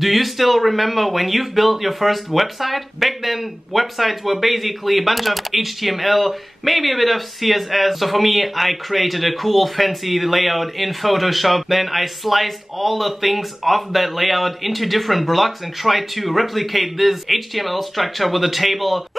Do you still remember when you've built your first website? Back then, websites were basically a bunch of HTML, maybe a bit of CSS. So for me, I created a cool fancy layout in Photoshop. Then I sliced all the things of that layout into different blocks and tried to replicate this HTML structure with a table.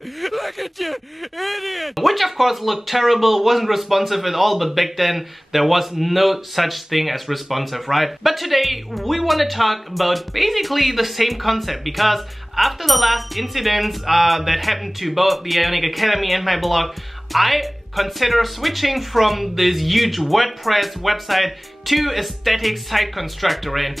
Look at you, idiot! Which of course looked terrible, wasn't responsive at all, but back then there was no such thing as responsive, right? But today we want to talk about basically the same concept because after the last incidents uh, that happened to both the Ionic Academy and my blog, I consider switching from this huge WordPress website to a static site constructor. And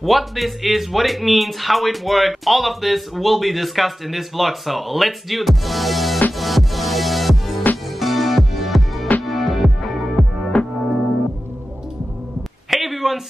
what this is, what it means, how it works, all of this will be discussed in this vlog, so let's do everyone,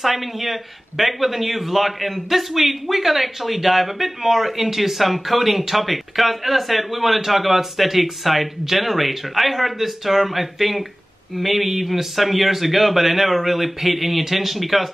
Simon here, back with a new vlog and this week we're gonna actually dive a bit more into some coding topic because as I said we want to talk about static site generator. I heard this term I think maybe even some years ago but I never really paid any attention because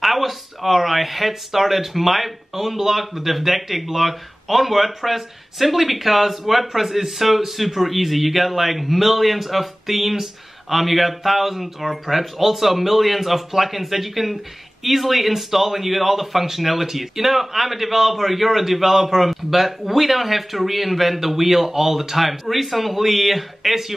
I was or I had started my own blog, the Devdactic blog on WordPress simply because WordPress is so super easy. You get like millions of themes um, you got thousands or perhaps also millions of plugins that you can easily install and you get all the functionalities. You know, I'm a developer, you're a developer, but we don't have to reinvent the wheel all the time. Recently, as you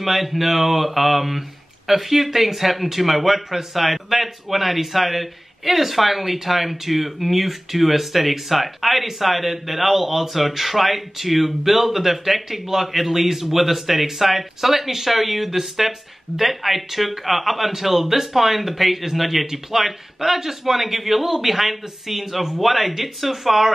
might know, um, a few things happened to my WordPress site. That's when I decided it is finally time to move to a static site. I decided that I will also try to build the Devdactic blog at least with a static site. So let me show you the steps that I took uh, up until this point. The page is not yet deployed, but I just want to give you a little behind the scenes of what I did so far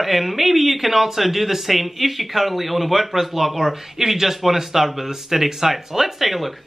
and maybe you can also do the same if you currently own a WordPress blog or if you just want to start with a static site. So let's take a look.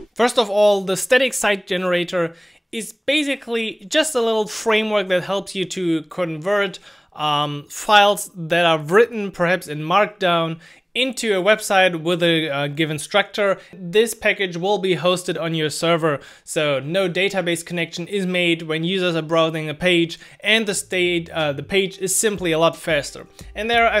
First of all, the static site generator is basically just a little framework that helps you to convert um, files that are written perhaps in Markdown into a website with a uh, given structure. This package will be hosted on your server, so no database connection is made when users are browsing a page, and the state uh, the page is simply a lot faster. And there are, I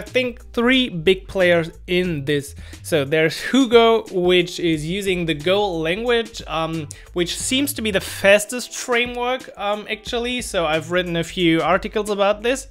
think, three big players in this. So there's Hugo, which is using the Go language, um, which seems to be the fastest framework um, actually. So I've written a few articles about this.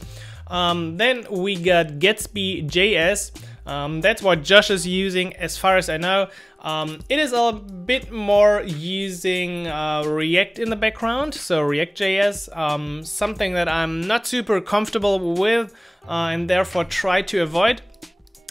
Um, then we got Gatsby JS, um, that's what Josh is using as far as I know. Um, it is a bit more using uh, React in the background, so React.js, um, something that I'm not super comfortable with uh, and therefore try to avoid.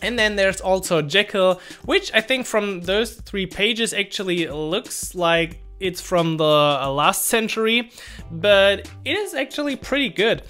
And then there's also Jekyll, which I think from those three pages actually looks like it's from the uh, last century, but it is actually pretty good.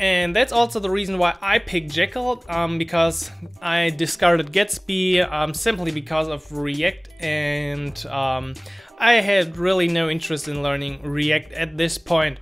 And that's also the reason why I picked Jekyll, um, because I discarded Gatsby um, simply because of React and um, I had really no interest in learning React at this point.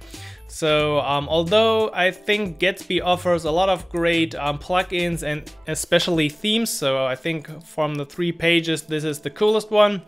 So um, although I think Gatsby offers a lot of great um, plugins and especially themes, so I think from the three pages this is the coolest one.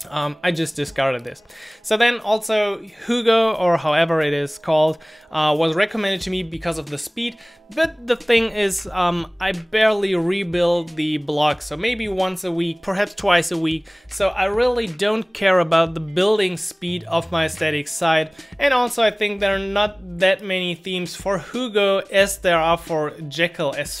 Um, I just discarded this. So then also Hugo, or however it is called, uh, was recommended to me because of the speed. But the thing is, um, I barely rebuild the blog, so maybe once a week, perhaps twice a week. So I really don't care about the building speed of my static site. And also I think there are not that many themes for Hugo as there are for Jekyll, as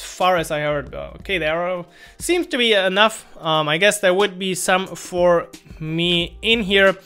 far as I heard. Okay, there are, seems to be enough. Um, I guess there would be some for me in here.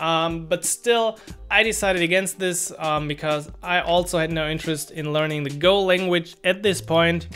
Um, but still, I decided against this um, because I also had no interest in learning the Go language at this point.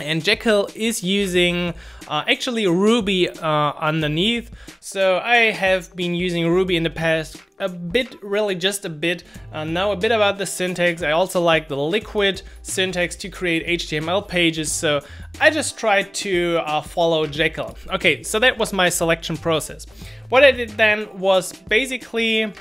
And Jekyll is using uh, actually Ruby uh, underneath. So I have been using Ruby in the past a bit, really just a bit. Uh, now a bit about the syntax. I also like the liquid syntax to create HTML pages. So I just tried to uh, follow Jekyll. Okay, so that was my selection process. What I did then was basically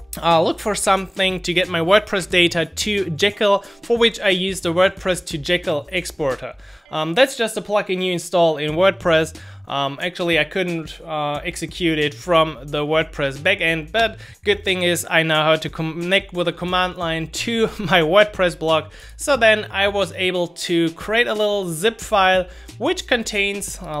uh, look for something to get my WordPress data to Jekyll, for which I use the WordPress to Jekyll exporter. Um, that's just a plugin you install in WordPress Um, actually, I couldn't uh, execute it from the WordPress backend, but good thing is I know how to connect with a command line to my WordPress blog. So then I was able to create a little zip file which contains, uh,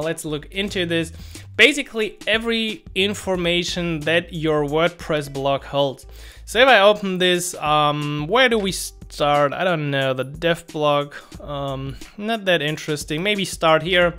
let's look into this, basically every information that your WordPress blog holds. So if I open this, um, where do we start? I don't know, the dev blog, um, not that interesting. Maybe start here.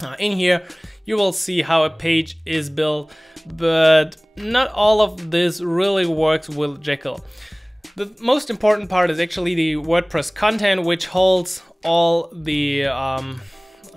Uh, in here, you will see how a page is built, but not all of this really works with Jekyll. The most important part is actually the WordPress content, which holds all the um,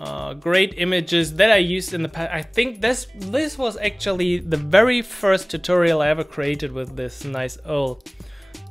uh, great images that I used in the past. I think this this was actually the very first tutorial I ever created with this nice owl.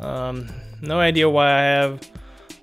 Um, no idea why I have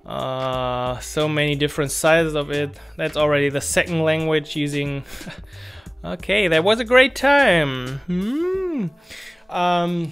uh, so many different sizes of it. That's already the second language using... okay, that was a great time. Hmm. Um,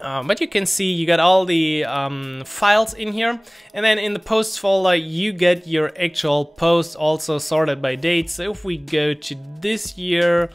uh, but you can see you got all the um, files in here. And then in the posts folder you get your actual posts also sorted by date so if we go to this year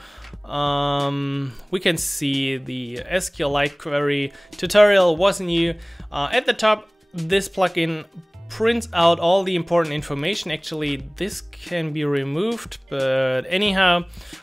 um, we can see the SQLite query tutorial was new. Uh, at the top this plugin prints out all the important information actually this can be removed but anyhow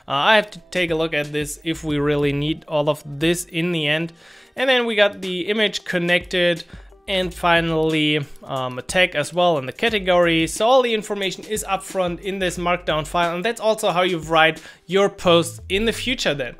uh, I have to take a look at this if we really need all of this in the end and then we got the image connected and finally um, a tag as well in the category. So all the information is upfront in this markdown file and that's also how you write your posts in the future then.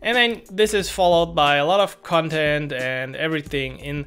And then this is followed by a lot of content and everything in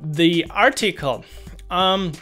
the article. Um,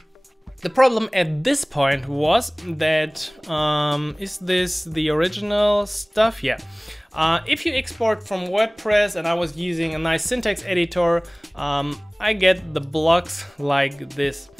the problem at this point was that, um, is this the original stuff? Yeah. Uh, if you export from WordPress and I was using a nice syntax editor, um, I get the blocks like this.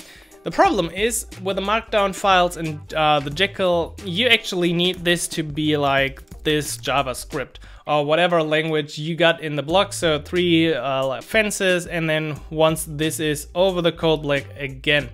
The problem is with the markdown files and uh, the Jekyll, you actually need this to be like this JavaScript or whatever language you got in the block. So three uh, fences and then once this is over the code block again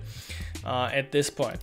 uh, at this point.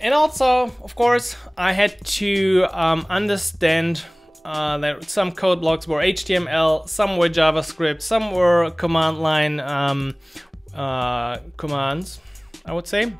And also, of course, I had to um, understand uh, that some code blocks were HTML, some were JavaScript, some were command line um, uh, commands, I would say.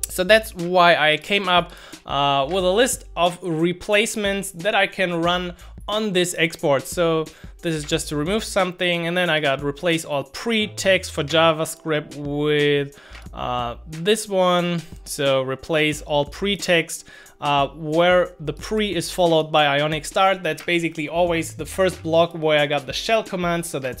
So that's why I came up uh, with a list of replacements that I can run on this export. So this is just to remove something and then I got replace all pre-text for JavaScript with uh, this one. So replace all pre-text uh, where the pre is followed by ionic start. That's basically always the first block where I got the shell command, so that's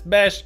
bash.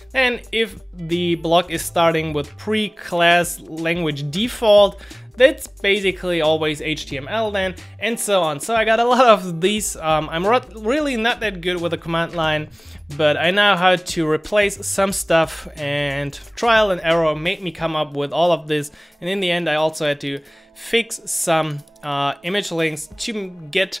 And if the block is starting with pre-class language default, that's basically always HTML then, and so on. So I got a lot of these. Um, I'm really not that good with the command line, but I know how to replace some stuff and trial and error made me come up with all of this. And in the end, I also had to fix some uh, image links to get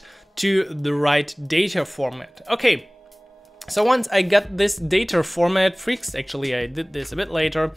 to the right data format. Okay, so once I got this data format fixed, actually I did this a bit later,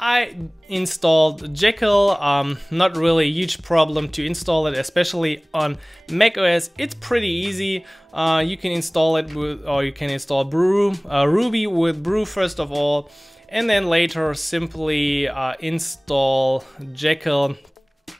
I installed Jekyll, um, not really a huge problem to install it, especially on macOS. It's pretty easy. Uh, you can install it with, or you can install Brew, uh, Ruby with Brew first of all, and then later simply uh, install Jekyll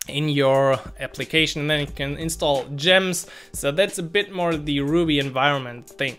in your application and then you can install gems so that's a bit more the ruby environment thing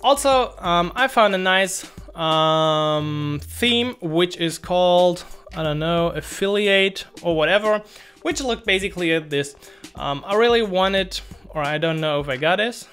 also um, i found a nice um, theme which is called i don't know affiliate or whatever which looked basically at this um, i really wanted or i don't know if i got this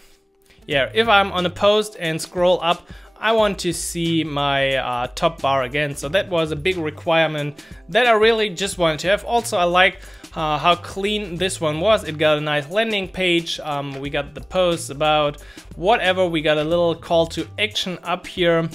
yeah if i'm on a post and scroll up I want to see my uh, top bar again. So that was a big requirement that I really just wanted to have. Also, I like uh, how clean this one was. It got a nice landing page. Um, we got the posts about whatever. We got a little call to action up here.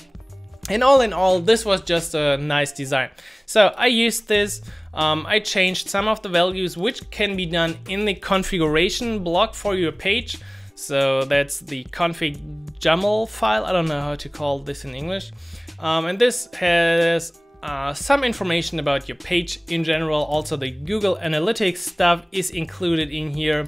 And all in all, this was just a nice design. So I used this, um, I changed some of the values which can be done in the configuration block for your page. So that's the config YAML file. I don't know how to call this in English. Um, and this has uh, some information about your page in general. Also the Google Analytics stuff is included in here.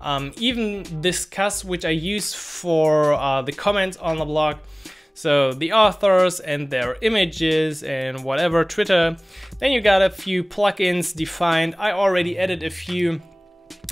um, even Disqus, which I use for uh, the comments on the blog. So the authors and their images and whatever, Twitter. Then you got a few plugins defined. I already added a few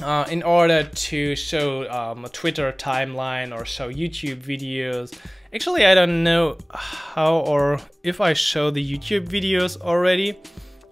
uh, in order to show um, a Twitter timeline or show YouTube videos. Actually, I don't know how or if I show the YouTube videos already.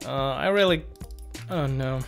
Uh, I really, don't know.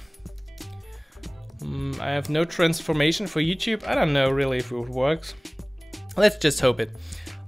Mm, I have no transformation for YouTube. I don't know really if it works. Let's just hope it.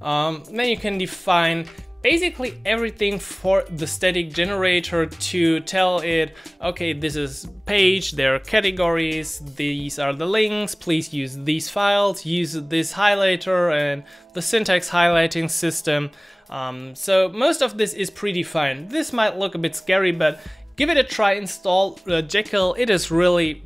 Um, then you can define basically everything for the static generator to tell it, okay, this is page, there are categories, these are the links, please use these files, use this highlighter and the syntax highlighting system. Um, so most of this is predefined. This might look a bit scary, but give it a try, install uh, Jekyll. It is really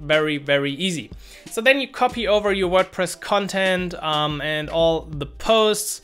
very, very easy. So then you copy over your WordPress content um, and all the posts.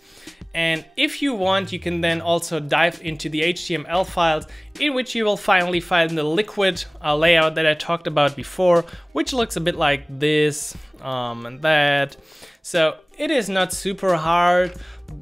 And if you want, you can then also dive into the HTML files in which you will finally find the liquid uh, layout that I talked about before, which looks a bit like this um, and that. So it is not super hard,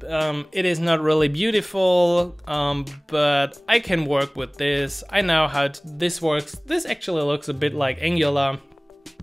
um, it is not really beautiful, um, but I can work with this. I know how this works. This actually looks a bit like Angular.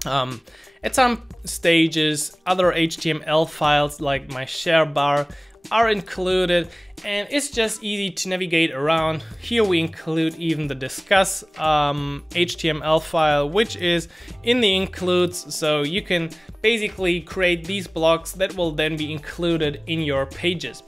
Um, at some stages, other HTML files like my share bar are included and it's just easy to navigate around. Here we include even the Disqus um, HTML file, which is in the includes. So you can basically create these blocks that will then be included in your pages.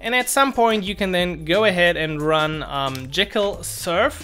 And at some point you can then go ahead and run um, Jekyll serve,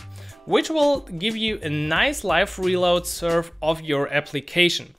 which will give you a nice live reload serve of your application.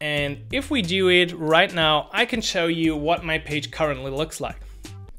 And if we do it right now, I can show you what my page currently looks like.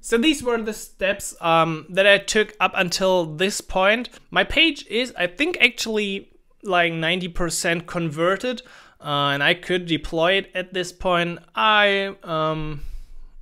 So these were the steps um, that I took up until this point. My page is, I think, actually like 90% converted uh, and I could deploy it at this point. I um,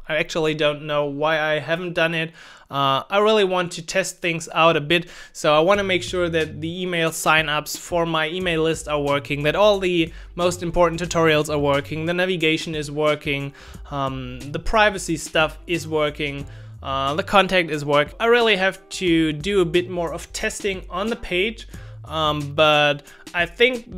I actually don't know why I haven't done it. Uh, I really want to test things out a bit, so I want to make sure that the email signups for my email list are working, that all the most important tutorials are working, the navigation is working, um, the privacy stuff is working. Uh, the contact is work. I really have to do a bit more of testing on the page um, but I think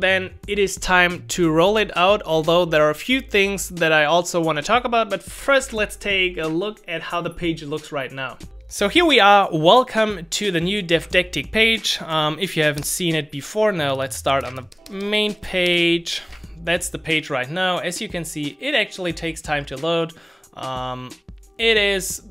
then it is time to roll it out, although there are a few things that I also want to talk about, but first let's take a look at how the page looks right now. So here we are, welcome to the new Devdactic page. Um, if you haven't seen it before, now let's start on the main page. That's the page right now. As you can see, it actually takes time to load. Um, it is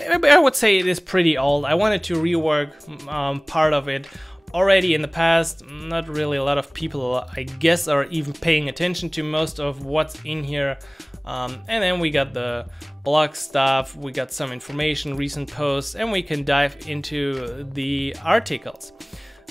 I would say it is pretty old. I wanted to rework um, part of it already in the past. Not really a lot of people, I guess, are even paying attention to most of what's in here. Um, and then we got the blog stuff, we got some information, recent posts, and we can dive into the articles.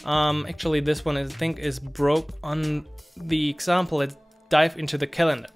Um, actually, this one I think is broke on the example. Let's dive into the calendar.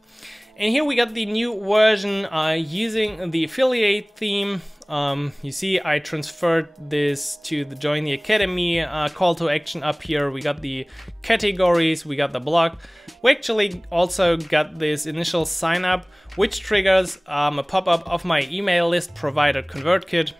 And here we got the new version uh, using the affiliate theme. Um, you see, I transferred this to the Join the Academy uh, call to action up here. We got the categories, we got the blog. We actually also got this initial sign up, which triggers um, a pop-up of my email list provider ConvertKit.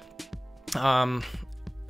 Um,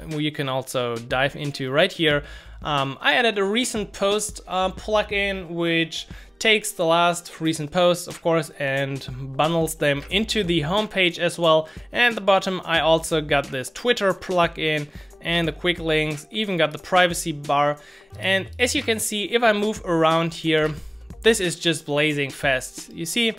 you can also dive into right here. Um, I added a recent post uh, plugin, which takes the last recent posts, of course, and bundles them into the homepage as well. And at the bottom, I also got this Twitter plugin and the quick links, even got the privacy bar. And as you can see, if I move around here, this is just blazing fast. You see,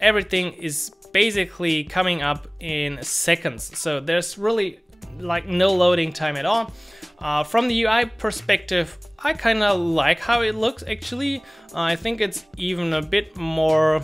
everything is basically coming up in seconds. So there's really like no loading time at all. Uh, from the UI perspective, I kind of like how it looks actually. Uh, I think it's even a bit more...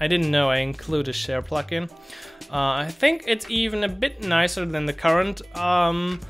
I didn't know I include a share plugin. Uh, I think it's even a bit nicer than the current um,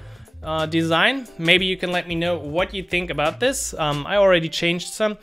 uh, design. Maybe you can let me know what you think about this. Um, I already changed some.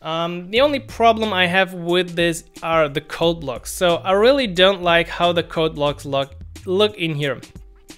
Um, the only problem I have with this are the code blocks. So I really don't like how the code blocks look, look in here.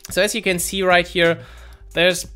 So as you can see right here, there's,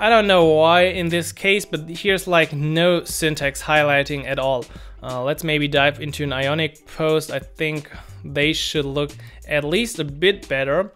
I don't know why in this case, but here's like no syntax highlighting at all. Uh, let's maybe dive into an Ionic post. I think they should look at least a bit better.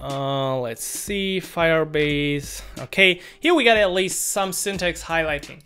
Uh, let's see, Firebase. Okay, here we got at least some syntax highlighting.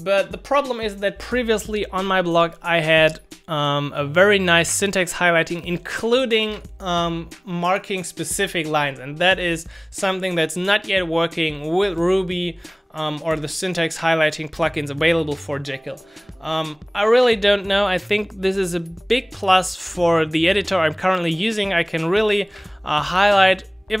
But the problem is that previously on my blog I had um, a very nice syntax highlighting including um, marking specific lines and that is something that's not yet working with Ruby um, or the syntax highlighting plugins available for Jekyll. Um, I really don't know. I think this is a big plus for the editor I'm currently using. I can really uh, highlight if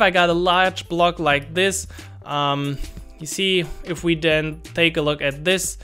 I got a large block like this. Um, you see, if we then take a look at this,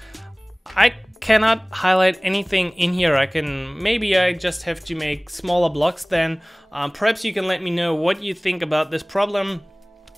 I cannot highlight anything in here. I can, maybe I just have to make smaller blocks then. Um, perhaps you can let me know what you think about this problem.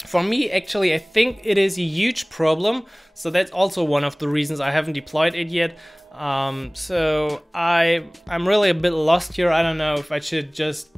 For me, actually, I think it is a huge problem. So that's also one of the reasons I haven't deployed it yet. Um, so I, I'm really a bit lost here. I don't know if I should just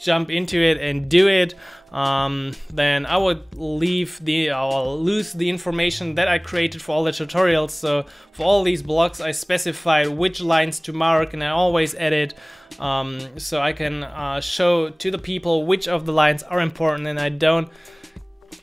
jump into it and do it, um, then I would leave the or lose the information that I created for all the tutorials. So for all these blocks, I specify which lines to mark, and I always edit um, so I can uh, show to the people which of the lines are important, and I don't.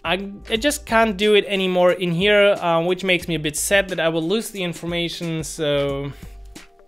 I, I just can't do it anymore in here, uh, which makes me a bit sad that I will lose the information. So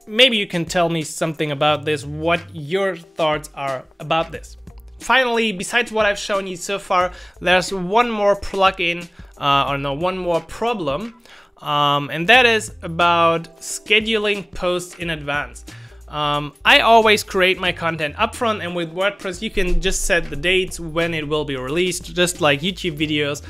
maybe you can tell me something about this, what your thoughts are about this. Finally, besides what I've shown you so far, there's one more plugin, uh, or no, one more problem, um, and that is about scheduling posts in advance. Um, I always create my content upfront and with WordPress you can just set the dates when it will be released, just like YouTube videos.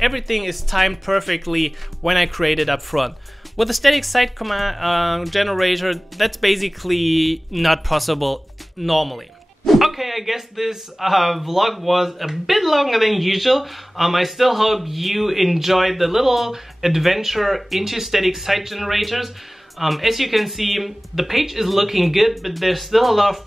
Everything is timed perfectly when I create it upfront. With a static site command uh, generator, that's basically not possible normally. Okay, I guess this uh, vlog was a bit longer than usual. Um, I still hope you enjoyed the little adventure into static site generators. Um, as you can see, the page is looking good, but there's still a lot of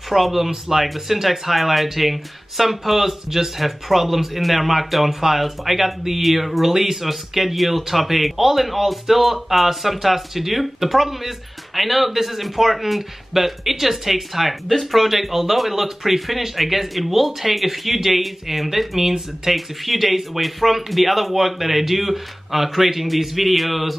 problems like the syntax highlighting. Some posts just have problems in their markdown files. I got the release or schedule topic. All in all, still uh, some tasks to do. The problem is I know this is important, but it just takes time. This project, although it looks pretty finished, I guess it will take a few days and that means it takes a few days away from the other work that I do, uh, creating these videos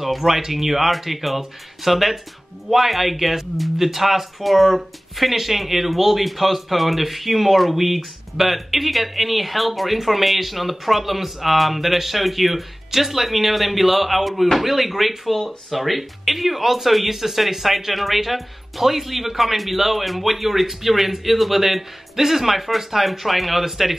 or writing new articles. So that's why I guess the task for finishing it will be postponed a few more weeks. But if you get any help or information on the problems um, that I showed you, just let me know them below. I would be really grateful. Sorry. If you also use the static site generator, please leave a comment below and what your experience is with it. This is my first time trying out a static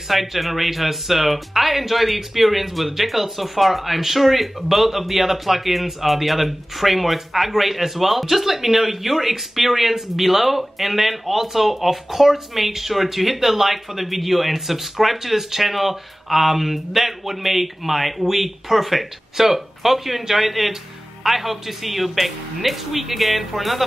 site generator, so I enjoy the experience with Jekyll so far. I'm sure both of the other plugins, uh, the other frameworks are great as well. Just let me know your experience below and then also, of course, make sure to hit the like for the video and subscribe to this channel. Um, that would make my week perfect. So, hope you enjoyed it. I hope to see you back next week again for another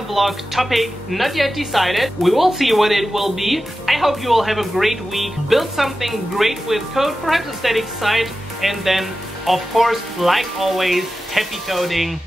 vlog topic not yet decided. We will see what it will be. I hope you will have a great week, build something great with code, perhaps a static site, and then, of course, like always, happy coding,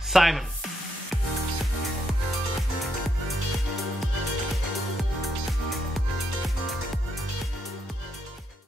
Simon.